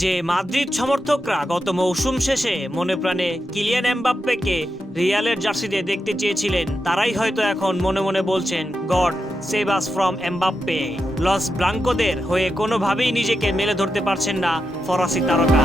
যে মাদ্রিদ সমর্থকরা গত মৌসুম শেষে মনে প্রাণে কিলিয়ান এমবাপ্পেকে রিয়ালের জার্সিতে দেখতে চেয়েছিলেন, তারাই হয়তো এখন মনে মনে বলছেন, God, save us from Mbappe. Los ব্লাঙ্কোদের হয়ে কোনোভাবেই নিজেকে মেলে ধরতে পারছেন না ফরাসি তারকা।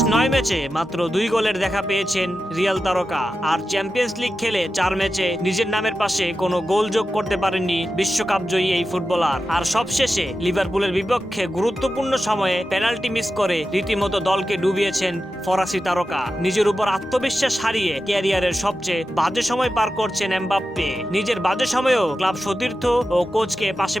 ম্যাচে মাত্র দুই গোলের দেখা পেয়েছেন রিয়াল তারকা। আর চ্যাম্পিয়ন্স লিগ খেলে চার ম্যাচে নিজের নামের পাশে কোনো গোল যোগ করতে পারেননি বিশ্বকাপ জয়ী এই ফুটবলার। আর সবশেষে লিভারপুলের বিপক্ষে গুরুত্বপূর্ণ সময়ে পেনাল্টি মিস করে রীতিমতো দলকে ডুবিয়েছেন ফরাসি তারকা। নিজের উপর আত্মবিশ্বাস হারিয়ে ক্যারিয়ারের সবচেয়ে বাজে সময় পার করছেন এমবাপ্পে। নিজের বাজে সময়েও ক্লাব সতীর্থ ও কোচকে পাশে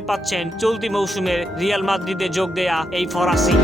পাচ্ছেন চলতি মৌসুমে রিয়াল মাদ্রিদে যোগ দেয়া এই ফরাসি।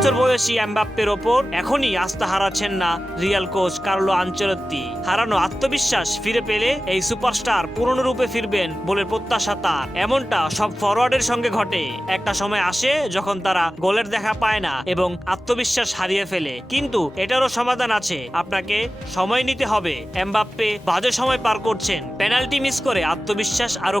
বছর বয়সী এমবাপ্পের ওপর এখনই আস্থা হারাচ্ছেন না রিয়াল কোচ কার্লো আঞ্চলত্তি হারানো আত্মবিশ্বাস ফিরে পেলে এই সুপারস্টার পুরনো রূপে ফিরবেন বলে প্রত্যাশা তার। এমনটা সব ফরওয়ার্ডের সঙ্গে ঘটে। একটা সময় আসে যখন তারা গোলের দেখা পায় না এবং আত্মবিশ্বাস হারিয়ে ফেলে। কিন্তু এটারও সমাধান আছে। আপনাকে সময় নিতে হবে। এমবাপ্পে বাজে সময় পার করছেন। পেনাল্টি মিস করে আত্মবিশ্বাস আরও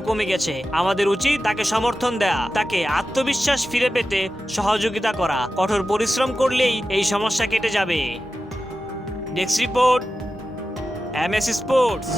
কমে গেছে। আমাদের উচিত তাকে সমর্থন দেয়া, তাকে আত্মবিশ্বাস ফিরে পেতে সহযোগিতা করা। কঠোর পরিশ্রম করলেই এই সমস্যা কেটে যাবে। Desk report M S sports